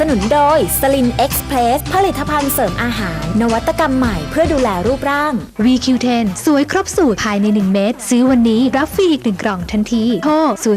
สนุนโดยสลินเอ็กซ์เพรสผลิตภัณฑ์เสริมอาหาร นวัตกรรมใหม่เพื่อดูแลรูปร่าง VQ10 สวยครบสูตรภายใน 1 เม็ดซื้อวันนี้รับฟรีอีก 1 กล่องทันทีโทร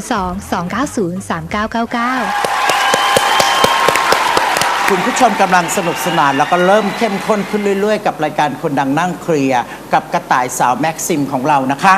02 290 3999คุณผู้ชมกำลังสนุกสนานแล้วก็เริ่มเข้มข้นขึ้นเรื่อยๆ กับรายการคนดังนั่งเคลียร์กับกระต่ายสาวแม็กซิมของเรานะคะ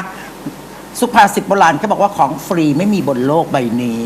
สุภาษิตโบราณเขาบอกว่าของฟรีไม่มีบนโลกใบนี้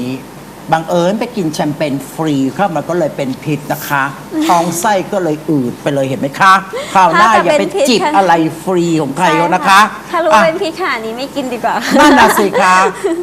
บังเอิญไปกินแชมเปญฟรีเข้ามาก็เลยเป็นพิษนะคะท้องไส้ก็เลยอืดไปเลยเห็นไหมคะคราวหน้าถ้าจะอย่าไปเป็นพิษจิบค่ะ อะไรฟรีของใครเขานะคะถ้ารู้อะ เป็นพิษขนาดนี้ไม่กินดีกว่า นั่นน่ะสิคะ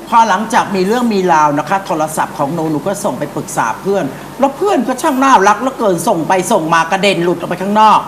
พอหลังจากมีเรื่องมีราวนะคะ โทรศัพท์ของหนูหนูก็ส่งไปปรึกษาเพื่อน แล้วเพื่อนก็ช่างน่ารักแล้วเกินส่งไปส่งมากระเด็นหลุดออกไปข้างนอก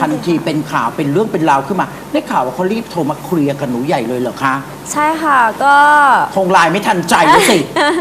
ทันทีเป็นข่าวเป็นเรื่องเป็นราวขึ้นมา ได้ข่าวว่าเขารีบโทรมาเคลียร์กับหนูใหญ่เลยเหรอคะ ใช่ค่ะก็คงไลน์ไม่ทันใจเลยสิ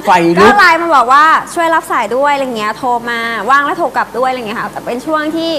ไฟก็ลุกไลน์มาบอกว่าช่วยรับสายด้วยอะไรเงี้ยโทรมาว่างแล้วโทรกลับด้วยอะไรเงี้ยค่ะ แต่เป็นช่วงที่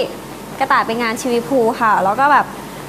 กระต่ายไปงานชีวิพูค่ะ แล้วก็แบบ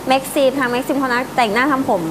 เม็กซิมทางเม็กซิมเขานัดแต่งหน้าทำผม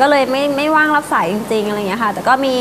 ก็เลยไม่ไม่ว่างรับสายจริงๆอะไรเงี้ยค่ะ แต่ก็มี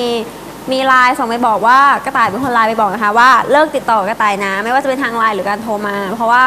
มีไลน์ส่งไปบอกว่ากระต่ายเป็นคนไลน์ไปบอกนะคะว่าเลิกติดต่อกับกระต่ายนะ ไม่ว่าจะเป็นทางไลน์หรือการโทรมา เพราะว่า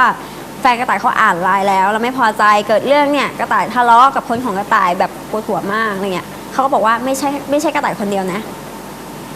แฟนกระต่ายเขาอ่านไลน์แล้วแล้วไม่พอใจเกิดเรื่องเนี่ยกระต่ายทะเลาะกับคนของกระต่ายแบบปวดหัวมากอะไรเงี้ยเขาก็บอกว่าไม่ใช่ไม่ใช่กระต่ายคนเดียวนะ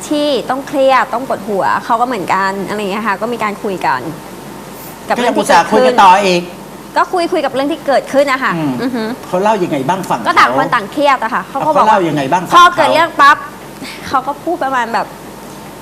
ที่ต้องเครียดต้องปวดหัวเขาก็เหมือนกันอะไรอย่างเงี้ยค่ะก็มีการคุยกัน กับก็เรื่ยัองงอุตที่ส่าเกิห์ดคุยขึ้กันนต่ออีกก็คุยคุยกับเรื่องที่เกิดขึ้นนะคะอืมอือฮึเขาเล่ายังไงบ้างฝั่งก็ต่างคนต่างเครียดอะค่ะเขาก็เขาบอกเล่ายังไงบ้างพอฝั่งเกิดเขาเรื่องปั๊บเขาก็พูดประมาณแบบ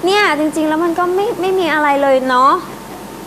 เนี่ยจริง ๆ แล้วมันก็ไม่ไม่มีอะไรเลยเนาะ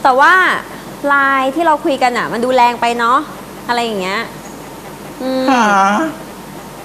แต่ว่า ไลน์ที่เราคุยกันอะมันดูแรงไปเนาะอะไรอย่างเงี้ยอืม หา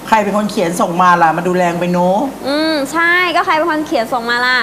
ใครเป็นคนเขียนส่งมาล่ะ มาดูแรงไปโน้อืม ใช่ก็ใครเป็นคนเขียนส่งมาล่ะ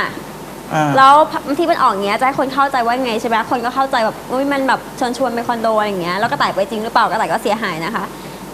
อ่าแล้วบางทีมันออกอย่างเงี้ยจะให้คนเข้าใจว่าไงใช่ไหมคนก็เข้าใจแบบอุ้ยมันแบบชวนชวนไปคอนโดอะไรอย่างเงี้ยแล้วกระต่ายไปจริงหรือเปล่ากระต่ายก็เสียหายนะคะ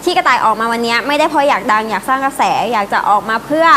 ที่กระต่ายออกมาวันเนี้ยไม่ได้เพราะอยากดังอยากสร้างกระแสอยากจะออกมาเพื่อ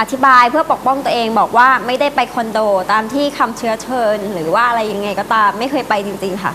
อธิบายเพื่อปกป้องตัวเองบอกว่าไม่ได้ไปคอนโดตามที่คำเชื้อเชิญ หรือว่าอะไรยังไงก็ตามไม่เคยไปจริงๆค่ะ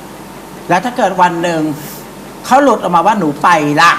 แล้วถ้าเกิดวันหนึ่งเขาหลุดออกมาว่าหนูไปล่ะ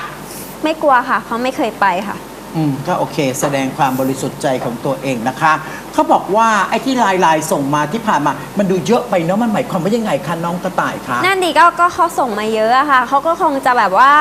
ไม่กลัวค่ะเพราะไม่เคยไปค่ะ อืมก็โอเค แสดงความบริสุทธิ์ใจของตัวเองนะคะเขาบอกว่าไอ้ที่ไลน์ไลน์ส่งมาที่ผ่านมา มันดูเยอะไปเนาะมันหมายความว่ายังไงคะน้องกระต่ายคะ นั่นดีก็ก็เขาส่งมาเยอะอะค่ะ เขาก็คงจะแบบว่า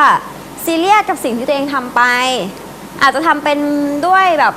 ซีเรียสกับสิ่งที่ตัวเองทำไป อาจจะทำเป็นด้วยแบบ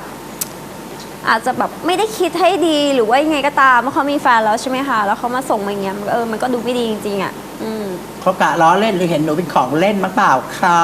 อาจจะแบบไม่ได้คิดให้ดีหรือว่ายังไงก็ตามเพราะเขามีแฟนแล้วใช่ไหมคะแล้วเขามาส่งมาอย่างเงี้ยมันก็เออมันก็ดูไม่ดีจริงๆอะอืมเขากะล้อเล่นหรือเห็นหนูเป็นของเล่นมั้งเปล่าคะ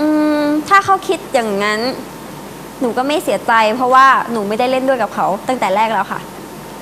อืมถ้าเขาคิดอย่างนั้น หนูก็ไม่เสียใจ เพราะว่าหนูไม่ได้เล่นด้วยกับเขาตั้งแต่แรกแล้วค่ะ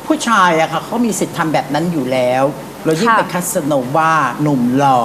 ผู้ชายอะค่ะเขามีสิทธิ์ทำแบบนั้นอยู่แล้ว เรายิ่งค่ะ เป็นคัสโนวาหนุ่มหล่อ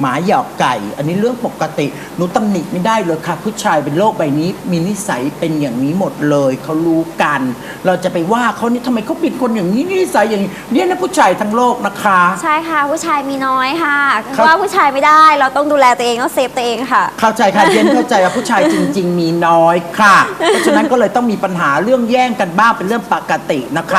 หมาหยอกไก่ อันนี้เรื่องปกติหนูตำหนิไม่ได้เลยค่ะ ผู้ชายเป็นโลกใบนี้ มีนิสัยเป็นอย่างนี้หมดเลยเขารู้กัน เราจะไปว่าเขานี่ทำไมเขาเป็นคนอย่างนี้นิสัยอย่างนี้เนี่ยนะผู้ชายทั้งโลกนะคะ ใช่ค่ะ ผู้ชายมีน้อยค่ะครับ ว่าผู้ชายไม่ได้เราต้องดูแลตัวเองต้องเซฟตัวเองค่ะ เข้าใจค่ะเดียนเข้าใจว่าผู้ชายจริง ๆ มีน้อยค่ะ เพราะฉะนั้นก็เลยต้องมีปัญหาเรื่องแย่งกันบ้างเป็นเรื่องปกตินะค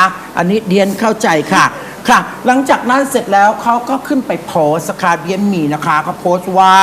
ะ อันนี้เดียนเข้าใจค่ะ ค่ะ หลังจากนั้นเสร็จแล้วเขาก็ขึ้นไปโพสต์ค่ะเดียนมีนะคะเขาโพสต์ว่า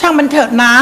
ช่างมันเถอะนะ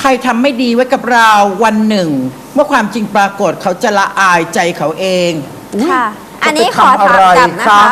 ใครทำไม่ดีไว้กับเราวันหนึ่ง เมื่อความจริงปรากฏเขาจะละอายใจเขาเองอุ๊ยค่ะเขาอันนี้ไปขอทำถามไรกลับนะคะ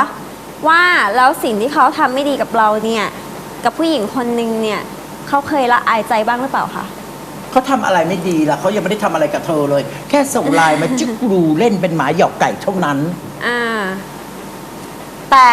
ว่าแล้วสิ่งที่เขาทำไม่ดีกับเราเนี่ย กับผู้หญิงคนนึงเนี่ยเขาเคยละอายใจบ้างหรือเปล่าคะเขาทำอะไรไม่ดีล่ะเขายังไม่ได้ทำอะไรกับเธอเลย แค่ส่งไลน์มาจึกรูเล่นเป็นหมาหยอกไก่เท่านั้น อ่า แต่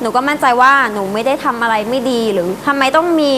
หนูก็มั่นใจว่าหนูไม่ได้ทำอะไรไม่ดีหรือทำไมต้องมี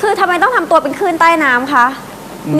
คือทำไมต้องทำตัวเป็นคลื่นใต้น้ำคะ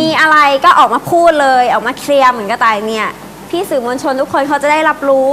มีอะไรก็ออกมาพูดเลย ออกมาเคลียร์เหมือนกระต่ายเนี่ย พี่สื่อมวลชนทุกคนเขาจะได้รับรู้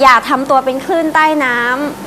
อย่าทำตัวเป็นคลื่นใต้น้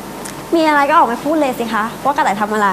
ำมีอะไรก็ออกมาพูดเลยสิคะว่ากระต่ายทำอะไร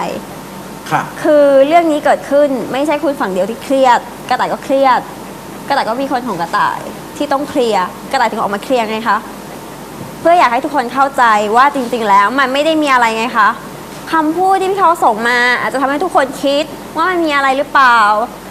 ค่ะ คือเรื่องนี้เกิดขึ้นไม่ใช่คุณฝั่งเดียวที่เครียด กระต่ายก็เครียด กระต่ายก็มีคนของกระต่ายที่ต้องเคลียร์กระต่ายถึงออกมาเคลียร์ไงคะ เพื่ออยากให้ทุกคนเข้าใจว่าจริงๆ แล้วมันไม่ได้มีอะไรไงคะคำพูดที่พี่เขาส่งมา อาจจะทำให้ทุกคนคิดว่ามันมีอะไรหรือเปล่า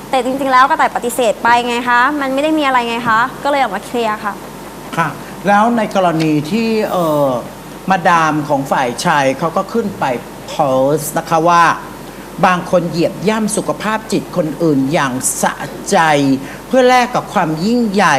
แต่จริงๆ แล้วกระต่ายปฏิเสธไปไงคะ มันไม่ได้มีอะไรไงคะ ก็เลยออกมาเคลียร์ค่ะ ค่ะ แล้วในกรณีที่เออมาดามของฝ่ายชายเขาก็ขึ้นไปโพสต์นะคะว่า บางคนเหยียบย่ำสุขภาพจิตคนอื่นอย่างสะใจ เพื่อแลกกับความยิ่งใหญ่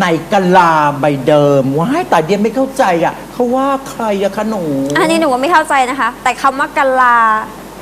ในกะลาใบเดิมว้ายแต่เดียนไม่เข้าใจอะเขาว่าใครอะคะหนูอันนี้หนูก็ไม่เข้าใจนะคะ แต่คำว่ากะลา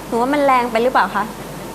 หนูว่ามันแรงไปหรือเปล่าคะ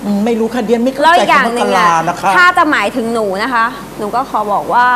อืมไม่รู้ค่ะเดียนไม่เข้าแล้วใจอีกอย่างคำว่าหนึ่กะงลาอะนะคะ ถ้าจะหมายถึงหนูนะคะ หนูก็ขอบอกว่า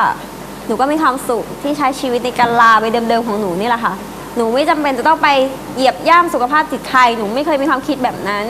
หนูก็มีความสุขที่ใช้ชีวิตในกาลาไปเดิมๆของหนูนี่แหละค่ะ หนูไม่จำเป็นจะต้องไปเหยียบย่ำสุขภาพจิตใครหนูไม่เคยมีความคิดแบบนั้น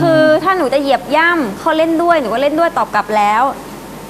คือถ้าหนูจะเหยียบย่ำเขาเล่นด้วยหนูก็เล่นด้วยตอบกลับแล้ว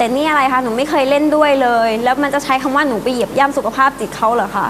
แต่นี่อะไรคะหนูไม่เคยเล่นด้วยเลย แล้วมันจะใช้คำว่าหนูไปเหยียบย่ำสุขภาพจิตเขาเหรอคะ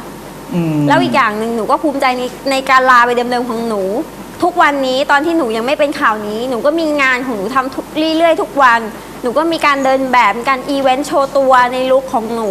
อืมแล้วอีกอย่างหนึ่งหนูก็ภูมิใจในในการลาไปเดิมๆของหนู ทุกวันนี้ตอนที่หนูยังไม่เป็นข่าวนี้ หนูก็มีงานของหนูทำทุกเรื่อยๆทุกวัน หนูก็มีการเดินแบบมีการอีเวนต์โชว์ตัวในลุคของหนู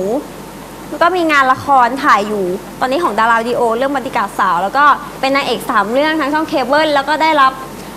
แล้วก็มีงานละครถ่ายอยู่ ตอนนี้ของดาราวิดีโอ เรื่องบรรติกาศสาว แล้วก็เป็นนางเอกสามเรื่องทั้งช่องเคเบิลแล้วก็ได้รับ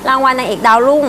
รางวัลนางเอกดาวรุ่ง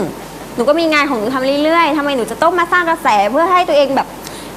หนูก็มีงานของหนูทำเรื่อยๆทำไมหนูจะต้องมาสร้างกระแสเพื่อให้ตัวเองแบบ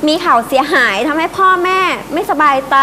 มีข่าวเสียหายทำให้พ่อแม่ ไม่สบายใจ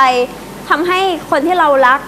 ทำให้คนที่เรารัก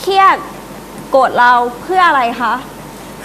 เครียดโกรธเราเพื่ออะไรคะ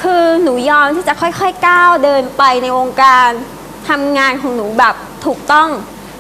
คือหนูยอมที่จะค่อยๆก้าวเดินไปในวงการทำงานของหนูแบบถูกต้อง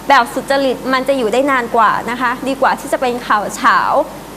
แบบสุจริตมันจะอยู่ได้นานกว่านะคะ ดีกว่าที่จะเป็นข่าวเฉา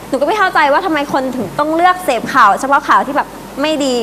หนูก็ไม่เข้าใจว่าทำไมคนถึงต้องเลือกเสพข่าว เฉพาะข่าวที่แบบไม่ดี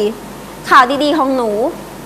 ข่าวดีๆของหนู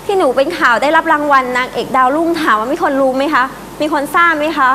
ที่หนูเป็นข่าวได้รับรางวัลนางเอกดาวรุ่งถามว่ามีคนรู้ไหมคะ มีคนทราบไหมคะ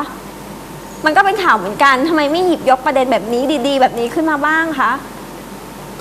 มันก็เป็นข่าวเหมือนกันทำไมไม่หยิบยกประเด็นแบบนี้ดี ๆ แบบนี้ขึ้นมาบ้างคะ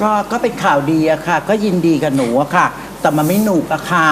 ก็ก็เป็นข่าวดีอะค่ะ ก็ยินดีกับหนูอะค่ะ แต่มันไม่หนุกอะค่ะ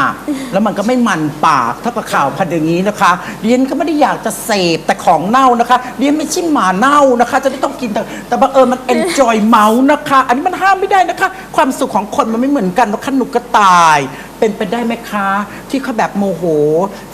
แล้วมันก็ไม่มันปากเท่ากับข่าวพันอย่างนี้นะคะเรียนก็ไม่ได้อยากจะเสพแต่ของเน่านะคะเรียนไม่ใช่หมาเน่านะคะ จะได้ต้องกินแต่แต่บังเอิญมัน enjoy เมาส์นะคะ อันนี้มันห้ามไม่ได้นะคะ ความสุขของคนมันไม่เหมือนกันนะคะหนูกระต่าย เป็นไปได้ไหมคะที่เขาแบบโมโห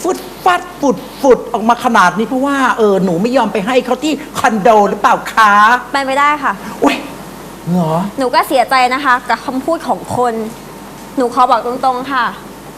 ฟุดฟัดฟุดฟุดออกมาขนาดนี้เพราะว่าเออหนูไม่ยอมไปให้เขาที่คอนโดหรือเปล่าคะไปไม่ได้ค่ะ อุ้ยเหรอหนูก็เสียใจนะคะ กับคำพูดของคน หนูขอบอกตรงๆค่ะ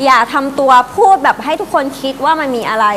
อย่าทำตัวพูดแบบให้ทุกคนคิดว่ามันมีอะไร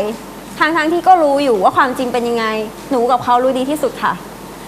ทางทั้งๆที่ก็รู้อยู่ว่าความจริงเป็นยังไง หนูกับเขารู้ดีที่สุดค่ะ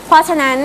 เพราะฉะนั้น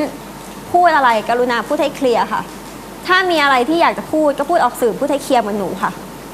พูดอะไรกรุณาพูดให้เคลียร์ค่ะ ถ้ามีอะไรที่อยากจะพูดก็พูดออกสื่อพูดให้เคลียร์เหมือนหนูค่ะ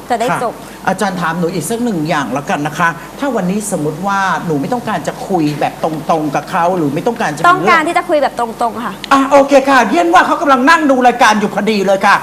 จะได้ค่ะจบ อาจารย์ถามหนูอีกสักหนึ่งอย่างแล้วกันนะคะ ถ้าวันนี้สมมติว่าหนูไม่ต้องการจะคุยแบบตรงๆกับเขาหรือไม่ต้องการจะมีต้องการเที่จะคุยแบบตรงๆค่ะ อะโอเคค่ะ เยี่ยนว่าเขากำลังนั่งดูรายการอยู่พอดีเลยค่ะ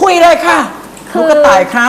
คุยเลยค่ะคืลูอ กกระต่ายคะ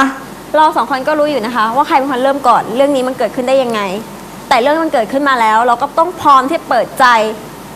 เราสองคนก็รู้อยู่นะคะ ว่าใครเป็นคนเริ่มก่อนเรื่องนี้มันเกิดขึ้นได้ยังไง แต่เรื่องมันเกิดขึ้นมาแล้ว เราก็ต้องพร้อมที่จะเปิดใจ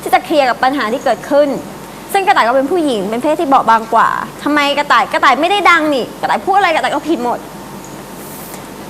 ที่จะเคลียร์กับปัญหาที่เกิดขึ้น ซึ่งกระต่ายก็เป็นผู้หญิงเป็นเพศที่เบาบางกว่าทำไมกระต่ายกระต่ายไม่ได้ดังนี่ กระต่ายพูดอะไรกระต่ายก็ผิดหมด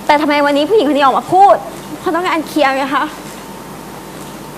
แต่ทำไมวันนี้ผู้หญิงคนนี้ออกมาพูดเพราะต้องการเคลียร์ไงคะ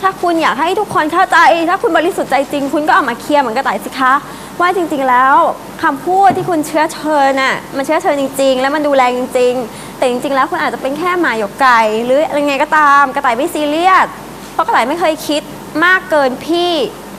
ถ้าคุณอยากให้ทุกคนเข้าใจ ถ้าคุณบริสุทธิ์ใจจริง คุณก็ออกมาเคลียร์เหมือนกระต่ายสิคะ ว่าจริง ๆ แล้วคำพูดที่คุณเชื้อเชิญน่ะมันเชื้อเชิญจริง ๆ แล้วมันดูแรงจริง ๆ แต่จริง ๆ แล้วคุณอาจจะเป็นแค่หมาหยกไก่หรืออะไรไงก็ตาม กระต่ายไม่ซีเรียสเพราะกระต่ายไม่เคยคิดมากเกินพี่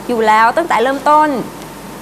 อยู่แล้วตั้งแต่เริ่มต้น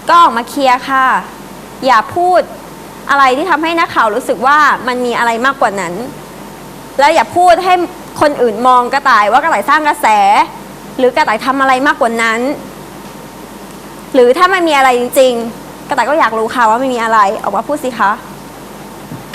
ก็ออกมาเคลียร์ค่ะ อย่าพูดอะไรที่ทำให้นักข่าวรู้สึกว่ามันมีอะไรมากกว่านั้น แล้วอย่าพูดให้คนอื่นมองกระต่ายว่ากระต่ายสร้างกระแส หรือกระต่ายทำอะไรมากกว่านั้น หรือถ้ามันมีอะไรจริง ๆ กระต่ายก็อยากรู้ค่ะว่าไม่มีอะไรออกมาพูดสิคะ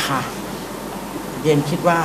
ค่ะ เรียนคิดว่า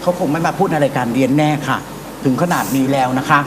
เขาคงไม่มาพูดในรการเรียนแน่ค่ะ ถึงขนาดนี้แล้วนะคะ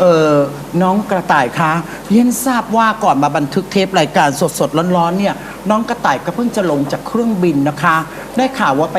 เออน้องกระต่ายคะเรียนทราบว่าก่อนมาบันทึกเทปรายการสดๆร้อนๆเนี่ย น้องกระต่ายก็เพิ่งจะลงจากเครื่องบินนะคะ ได้ข่าวว่าไป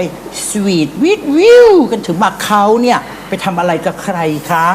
สวีทวิดวิวกันถึงมาเขาเนี่ย ไปทำอะไรกับใครคะ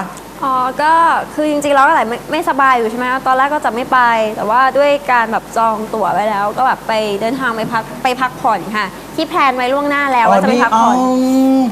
อ๋อ ก็คือจริงๆแล้วกระต่ายไม่ไม่สบายอยู่ใช่ไหมคะตอนแรกก็จะไม่ไป แต่ว่าด้วยการแบบจองตั๋วไว้แล้ว ก็แบบไปเดินทางไปพักไปพักผ่อนค่ะ ที่แพลนไว้ล่วงหน้าแล้วว่าจะไปพักผ่อน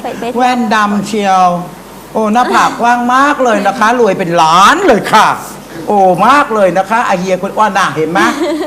ไปไปเที่ยวแว่นดำเชียว โอ้หน้าผากกว้างมากเลยนะคะ รวยเป็นล้านเลยค่ะ โอ้มากเลยนะคะอาเฮียคุณอ้วนน่ะเห็นไหม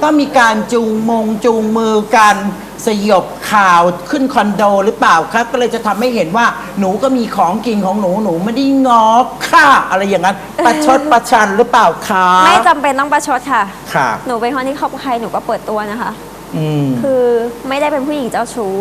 ต้องมีการจูงมงจูงมือกันสยบข่าวขึ้นคอนโดหรือเปล่าคะก็เลยจะทำให้เห็นว่าหนูก็มีของกินของหนูหนูไม่ได้งอค่ะ อะไรอย่างนั้น ประชดประชันหรือเปล่าคะไม่จำเป็นต้องประชดค่ะ ค่ะ หนูเป็นคนที่คบกับใครหนูก็เปิดตัวนะคะ อืม คือไม่ได้เป็นผู้หญิงเจ้าชู้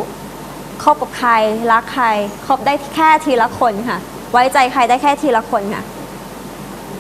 คบกับใครรักใครคบได้แค่ทีละคนค่ะ ไว้ใจใครได้แค่ทีละคนค่ะ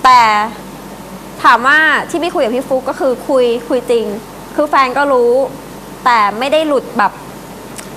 แต่ถามว่าที่ไม่คุยกับพี่ฟุกก็คือคุยคุยจริง คือแฟนก็รู้ แต่ไม่ได้หลุดแบบ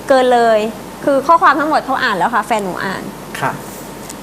เกินเลย คือข้อความทั้งหมดเขาอ่านแล้วค่ะ แฟนหนูอ่าน ค่ะ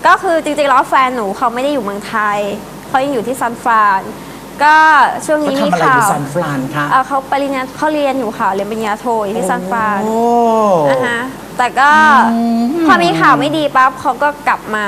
ก็คือจริงๆแล้วแฟนหนูเขาไม่ได้อยู่เมืองไทยเขายังอยู่ที่ซานฟรานก็ช่วงเขานี้มีทำอะไรอข่ายู่วซานฟรานคะ เอ่อเขาปริญญาเขาเรียนอยู่ค่ะเรียนปริญญาโทอยู่ที่ซานฟรานโอ้อ่าฮะ แต่ก็พอมีข่าวไม่ดีปั๊บเขาก็กลับมา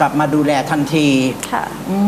กลับมาดูแลทันทีค่ะ อื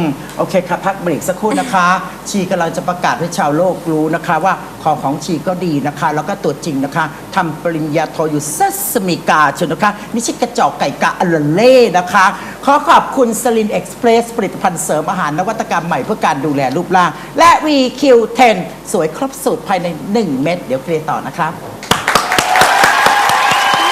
มโอเคครับพักเบรกสักครู่นะคะ ชีกำลังจะประกาศให้ชาวโลกรู้นะคะ ว่าของของชีก็ดีนะคะ แล้วก็ตัวจริงนะคะทำปริญญาโทอยู่เซสมิกาชนนะคะไม่ใช่กระจอกไก่กะอลเล่นะคะ ขอขอบคุณสลินเอ็กซ์เพรสผลิตภัณฑ์เสริมอาหารนวัตกรรมใหม่เพื่อการดูแลรูปร่าง และ VQ10 สวยครบสูตรภายใน 1 เม็ดเดี๋ยวเคลียร์ต่อนะครับ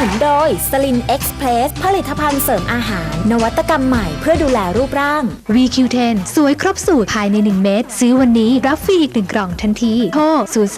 นุนโดยสลินเอ็กซ์เพรสผลิตภัณฑ์เสริมอาหาร นวัตกรรมใหม่เพื่อดูแลรูปร่าง VQ10 สวยครบสูตรภายใน 1 เม็ดซื้อวันนี้รับฟรีอีก 1 กล่องทันที โทร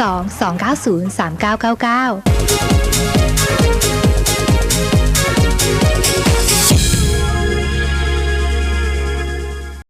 02 290 3999